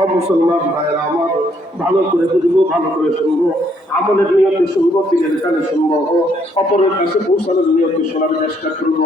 অমুসলমান ভাইয়ের, আমার ভালো করে বুঝব, ভালো করে শুনব। আমলের নিয়তে শুনব দিনের কানে শুনব। অপরের কাছে পৌঁছানোর নিয়তে শোনার চেষ্টা করব।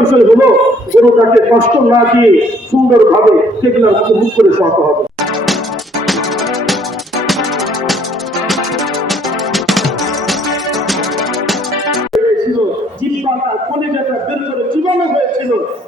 বিষয় হলো, গরুটাকে কষ্ট না দিয়ে সুন্দরভাবে কেবলার মতো মুখ করে শোয়াতে হবে।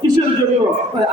কিসের জন্য?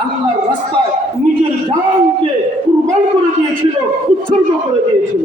আল্লাহর রাস্তায় নিজের জানকে কুরবান করে দিয়েছিল, উৎসর্গ করে দিয়েছিল।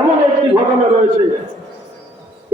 এমন একটি ঘটনা রয়েছে।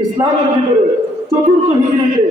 ইসলামের ভিতরে চতুর্থ হিজড়িতে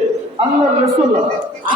আল্লাহর রসুল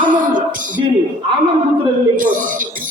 আমর বিন আমর পুত্রের নিকট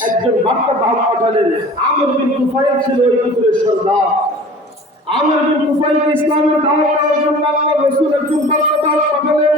একজন বার্তা বাহক পাঠালেন। আমর বিন তুফাইল ছিল ওই পুত্রের সর্দার। আমর বিন তুফাইলকে ইসলামের দাওয়াত দেওয়ার জন্য আল্লাহর রসুল একজন বার্তা বাহক পাঠালেন।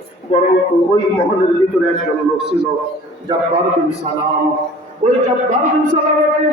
বরং ওই মহলের ভিতরে একজন লোক ছিল জব্বার বিন সালাম। ওই জব্বার বিন সালামকে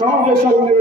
সঙ্গে সঙ্গে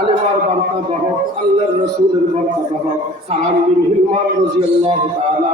কালেমার বার্তা বাহক, আল্লাহর রসুলের বার্তা বাহক, সালাম বিন হিলমান রাদিয়াল্লাহু তাআলা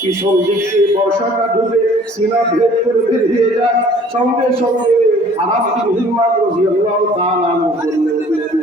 পিছন দিক বর্ষাটা ডুবে সিনা ভেদ করে বের হয়ে যায়, সঙ্গে সঙ্গে সালাম বিন হিলমান রাদিয়াল্লাহু তাআলা বললেন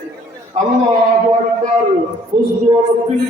আল্লাহু আকবার ফুজদুর বিল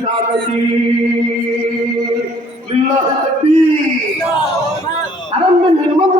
লিল্লাহি তাকবীর। আরম্ভের নির্মাণ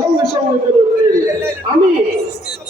সঙ্গে সঙ্গে বলেছেন আমি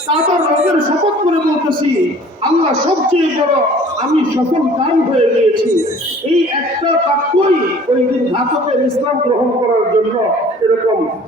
কাবার রবের শপথ করে বলতেছি, আল্লাহ সবচেয়ে বড় আমি সফল কাম হয়ে গিয়েছি। এই একটা বাক্যই ওই দিন ঘাতকের ইসলাম গ্রহণ করার জন্য এরকম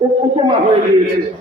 উপ- উপমা হয়ে গিয়েছে।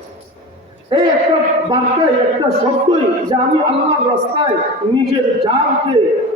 এই একটা বার্তায় একটা শব্দই যে আমি আল্লাহর রাস্তায় নিজের জানকে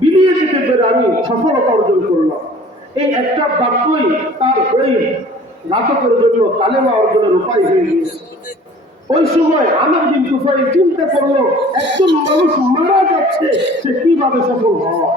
বিলিয়ে দিতে পেরে আমি সফলতা অর্জন করলাম। এই একটা বাক্যই তার ওই নাটকের জন্য তালেমা অর্জনের উপায় হয়ে গিয়েছে। ওই সময় আমার কিন্তু তুফাই চিন্তা করল, একজন মানুষ মারা যাচ্ছে, সে কীভাবে সফল হয়?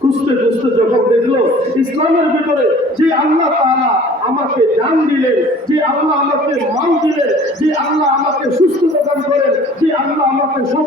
খুঁজতে খুঁজতে যখন দেখল, ইসলামের ভিতরে যে আল্লাহ তারা আমাকে দান দিলেন, যে আল্লাহ আমাকে মান দিলেন, যে আল্লাহ আমাকে সুস্থতা দান করেন, যে আল্লাহ আমাকে দান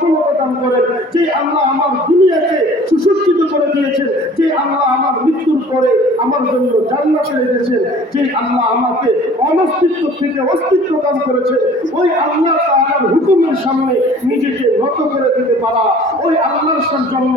করেন যে আল্লাহ আমার দুনিয়াকে সুসজ্জিত করে দিয়েছেন, যে আল্লাহ আমার মৃত্যুর পরে আমার জন্য জান্নাতে রেখেছেন যে আল্লাহ আমাকে অনস্তিত্ব থেকে অস্তিত্ব দান করেছেন, ওই আল্লাহ তাআলার হুকুমের সামনে নিজেকে নত করে দিতে পারা, ওই আল্লাহর জন্য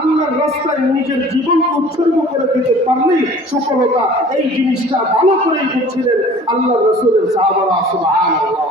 আল্লাহর রাস্তায় নিজের জীবনকে উৎসর্গ করে দিতে পারলেই সফলতা, এই জিনিসটা ভালো করেই বুঝছিলেন আল্লাহ রসুলের সাহাবারা, সুবহানাল্লাহ।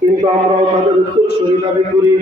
কিন্তু আমরাও তাদের উত্তর সহি দাবি করি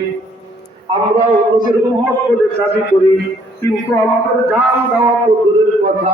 নবীর উম্মত বলে দাবি করি, কিন্তু আমাদের দেওয়া তো দূরের কথা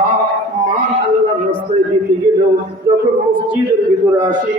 আল্লাহর রাস্তায় দিতে গেলেও যখন মসজিদের ভিতরে আসি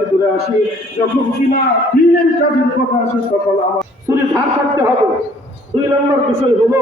ভিতরে আসি, যখন কিনা দিনের কাজের কথা আসে আমার ধার হবে। দুই নম্বর বিষয় হলো,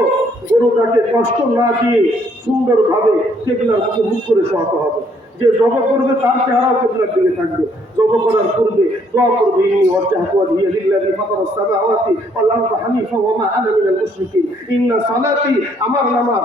গরুটাকে কষ্ট না দিয়ে সুন্দরভাবে কেবলার মুখে মুখ করে শোয়াতে হবে। যে জব করবে তার চেহারাও কেবলার দিকে থাকবে। জব করার পূর্বে দোয়া করবে, ইনি আস-সামাওয়াতি ওয়াল হানিফা ওয়া মা আনা মিনাল মুশরিকিন। ইন্না সালাতি আমার নামাজ,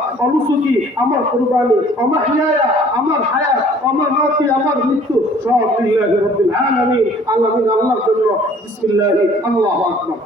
আমার কুরবানি, আমার হায়াত, আমার মাতি আমার মৃত্যু সব লিল্লাহি রাব্বিল আলামিন। আল্লাহর জন্য বিসমিল্লাহি, আল্লাহু আকবার।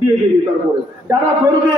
দিয়ে দিবি তারপরে। যারা ধরবে,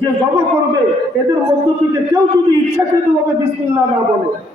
যে জব করবে, এদের মধ্য থেকে কেউ যদি ইচ্ছাকৃতভাবে বিসমিল্লাহ না বলে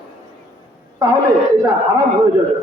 তাহলে এটা হারাম হয়ে যাবে।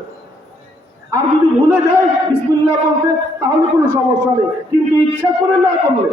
আর যদি ভুলে যায়, বিসমিল্লাহ বলতে, তাহলে কোনো সমস্যা নেই। কিন্তু ইচ্ছা করে না করলে,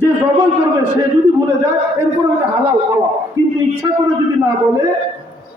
যে জবল করবে, সে যদি ভুলে যায় এরপরে এটা হালাল খাওয়া। কিন্তু ইচ্ছা করে যদি না বলে,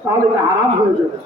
তাহলে এটা হারাম হয়ে যাবে।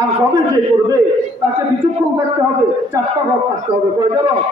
আর জবে যে করবে, তাকে বিচক্ষণ থাকতে হবে, চারটা রথ থাকতে হবে। কয়টা রথ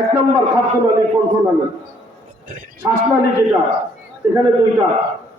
এক নম্বর খাদ্যনালী কণ্ঠনালী শ্বাসনালী যেটা, এখানে দুইটা।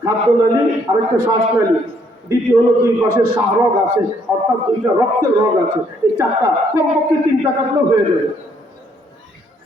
খাদ্যনালী আর একটা শ্বাসনালী। দ্বিতীয় হলো দুই পাশে শাহরগ আছে, অর্থাৎ দুইটা রক্তের রগ আছে। এই চারটা কমপক্ষে তিনটা কাটলেও হয়ে যাবে।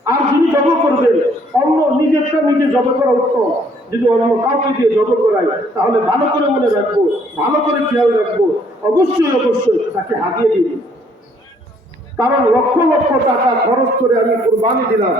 আর যিনি জব করবেন, অন্য নিজেরটা নিজে জব করা উত্তম। যদি অন্য কাউকে দিয়ে জব করাই তাহলে ভালো করে মনে রাখব, ভালো করে খেয়াল রাখব। অবশ্যই অবশ্যই তাকে হাতিয়ে দিন। কারণ লক্ষ লক্ষ টাকা খরচ করে আমি কোরবানি দিলাম।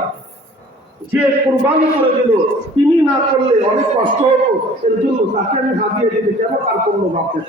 যে কোরবানি করে দিল, তিনি না করলে অনেক কষ্ট হতো। এর জন্য তাকে আমি হাতিয়ে দিতে কেন তার কোনো ভাবতে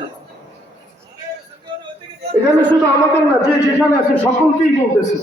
এখানে শুধু আমাদের না, যে যেখানে আছে সকলকেই বলতেছে।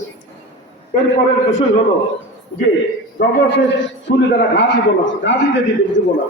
এরপরের বিষয় হলো যে সর্বশেষ ছুরি দ্বারা ঘা দিব না, ঘা দিতে দিব দিব না।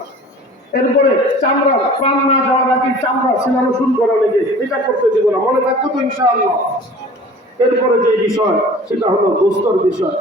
এরপরে চামড়া, প্রাণ না যাওয়ার আগে চামড়া ছিলানো শুরু করা লেগে এটা করতে দিব না, মনে থাকব তো ইনশাআল্লাহ। এরপরে যে বিষয়, সেটা হলো দোস্তর বিষয়।